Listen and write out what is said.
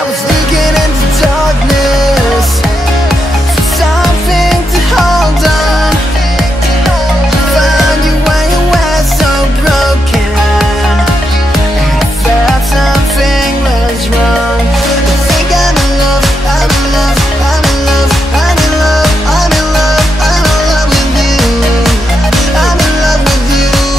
I was looking into darkness.